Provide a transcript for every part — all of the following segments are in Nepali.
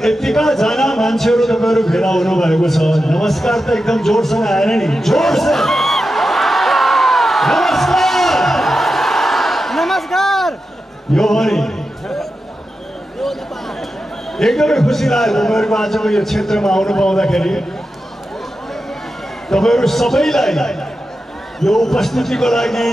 यतिकाजना मान्छेहरू तपाईँहरू भेला हुनुभएको छ। नमस्कार त एकदम जोडसँग आएन नि। जोडसँग नमस्कार। नमस्कार। यो हो नि। एकदमै खुसी लाग्यो तपाईँहरूको आजको यो क्षेत्रमा आउनु पाउँदाखेरि तपाईँहरू सबैलाई यो उपस्थितिको लागि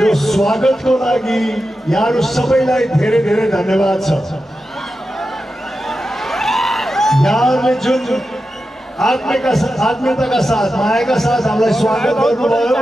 यो स्वागतको लागि यहाँहरू सबैलाई धेरै धेरै धन्यवाद छ। यहाँहरूले जुन आत्मीयका आत्मीयताका साथ मायाका साथ हामीलाई स्वागत गर्नुभयो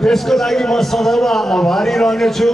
त्यसको लागि म सदैव आभारी रहनेछु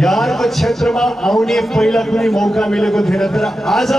यहाँहरूको क्षेत्रमा आउने पहिला कुनै मौका मिलेको थिएन तर आज।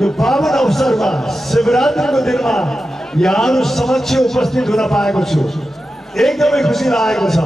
यो पावन अवसरमा शिवरात्रिको दिनमा यहाँहरू समक्ष उपस्थित हुन पाएको छु एकदमै खुसी लागेको छ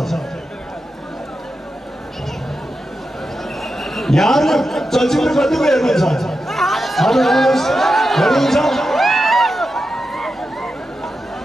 यहाँहरू चलचित्र कतिको हेर्नुहुन्छ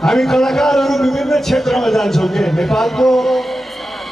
हामी कलाकारहरू विभिन्न क्षेत्रमा जान्छौँ के नेपालको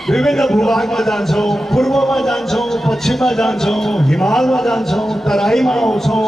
विभिन्न भूभागमा जान्छौँ पूर्वमा जान्छौँ पश्चिममा जान्छौँ हिमालमा जान्छौँ तराईमा आउँछौँ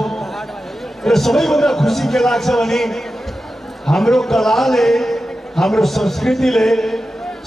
र सबैभन्दा खुसी के लाग्छ भने हाम्रो कलाले हाम्रो संस्कृतिले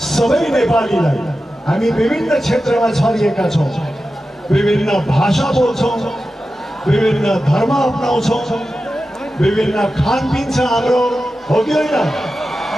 सबै नेपालीलाई हामी विभिन्न क्षेत्रमा छरिएका छौँ विभिन्न भाषा बोल्छौँ विभिन्न धर्म अप्नाउँछौँ विभिन्न खानपिन छ हाम्रो हो कि होइन?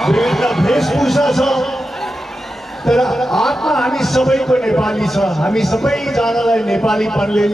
विभिन्न वेशभूषा छ। तर आत्मा हामी सबैको नेपाली छ हामी सबैजनालाई नेपालीपनले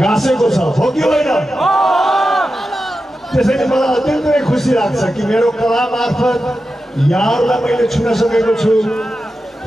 घाँसेको छ। हो कि होइन? त्यसैले मलाई अत्यन्तै खुसी लाग्छ कि मेरो कला मार्फत यहाँहरूलाई मैले छुन सकेको छु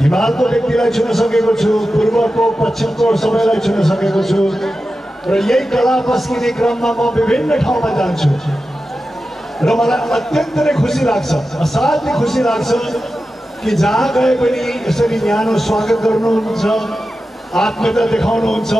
हिमालको व्यक्तिलाई छुन सकेको छु पूर्वको पश्चिमको सबैलाई छुन सकेको छु। र यही कला पस्किने क्रममा म विभिन्न ठाउँमा जान्छु। र मलाई अत्यन्त नै खुसी लाग्छ असाध्यै खुसी लाग्छ कि जहाँ गए पनि यसरी न्यानो स्वागत गर्नुहुन्छ आत्मीयता देखाउनुहुन्छ।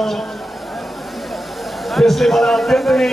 त्यसले मलाई अत्यन्त नै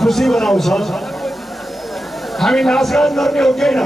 खुसी बनाउँछ। हामी नाचगान गर्ने हो कि होइन?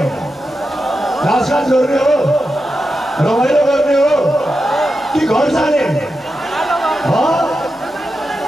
नाचगान गर्ने हो? रमाइलो गर्ने हो? कि घर जाने?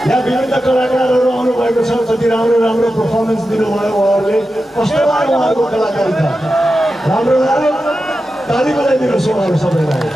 यहाँ विभिन्न कलाकारहरू आउनुभएको छ कति राम्रो राम्रो पर्फर्मेन्स दिनुभयो उहाँहरूले। कस्तो लाग्यो उहाँहरूको कलाकारिता राम्रो लाग्यो। ताली बजाइदिनुहोस् उहाँहरू सबैलाई।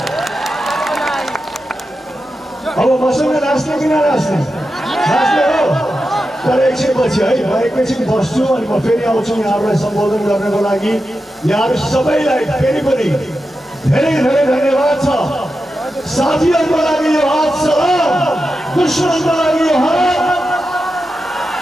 अब मसँग नाच्ने कि ननाच्ने? नाच्ने हो। तर एकछिनपछि है म एकैछिन बस्छु अनि म फेरि आउँछु यहाँहरूलाई सम्बोधन गर्नको लागि। यहाँहरू सबैलाई फेरि पनि धेरै धेरै धन्यवाद छ। साथियों को लगी हाथ सलाम, दुश्मन को लगी हरा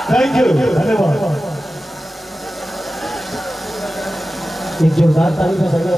थैंक यू धन्यवाद। एक जोरदार तारीफ़ है सभी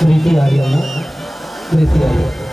प्रीति आर्या प्रीति आर्या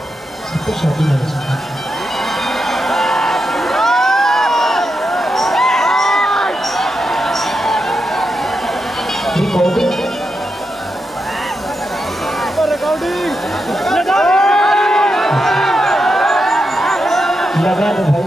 लगा दो भाई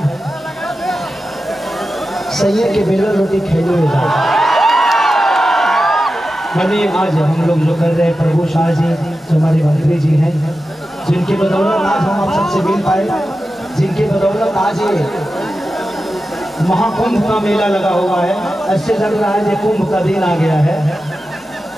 रोटी खेलो हम लोग जो कर रहे हैं, प्रभु शाह जी, जो हमारे मंत्री जी हैं जिनकी बदौलत आज हम आप सबसे मिल पाए, जिनकी बदौलत आज ये महाकुंभ का मेला लगा हुआ है, ऐसे लग रहा है कि कुंभ का दिन आ गया है।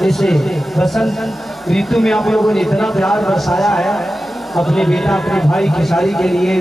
इसे बसंत ऋतु में आप लोगों ने इतना प्यार बरसाया है, अपने बेटा, अपने भाई खेसारी के लिए,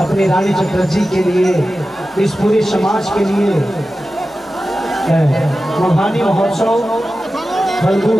अपने रानी चटर्जी के लिए, इस पूरे समाज के लिए। मघानी महोत्सव फल्गु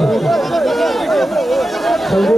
फल्गु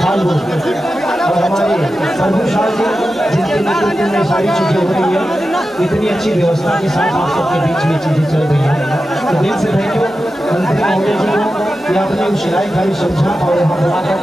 फाल्गु और हमारे में सारी चीज़ें हो रही है, इतनी अच्छी व्यवस्था के साथ आप सबके बीच में चीज़ें चल रही हैं। तो दिल से थैंक यू। मंत्री महोदय जी को ये अपने उशिराई खाली समझा और यहाँ बुलाकर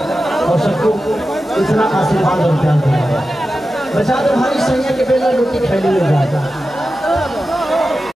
और सबको इतना आशीर्वाद और प्यार दिया बचा दो हमारी सैया के बेला रोटी फैली हो जाता